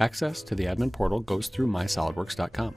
Access to the admin portal goes through mysolidworks.com.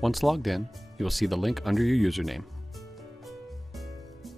Once logged in, you will see the link under your username.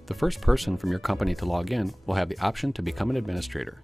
The first person from your company to log in will have the option to become an administrator.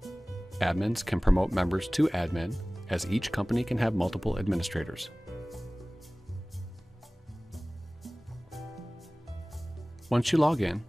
Admins can promote members to admin, as each company can have multiple administrators. Once you log in,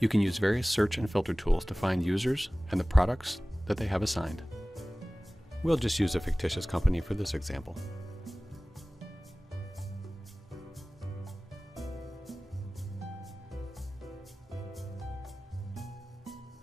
you can use various search and filter tools to find users and the products that they have assigned. We'll just use a fictitious company for this example.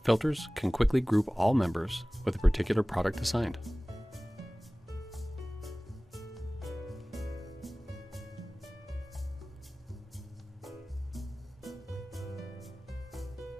Filters can quickly group all members with a particular product assigned.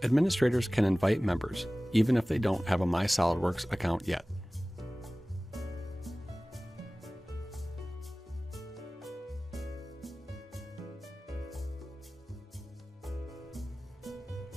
Administrators can invite members, even if they don't have a My SolidWorks account yet.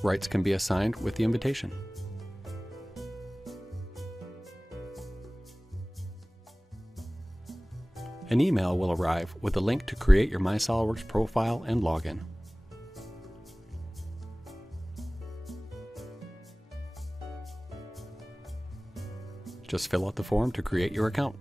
Rights can be assigned with the invitation. An email will arrive with a link to create your My SolidWorks profile and login. Just fill out the form to create your account.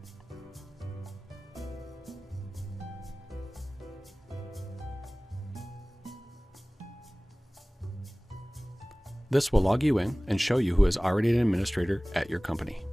This will log you in and show you who is already an administrator at your company.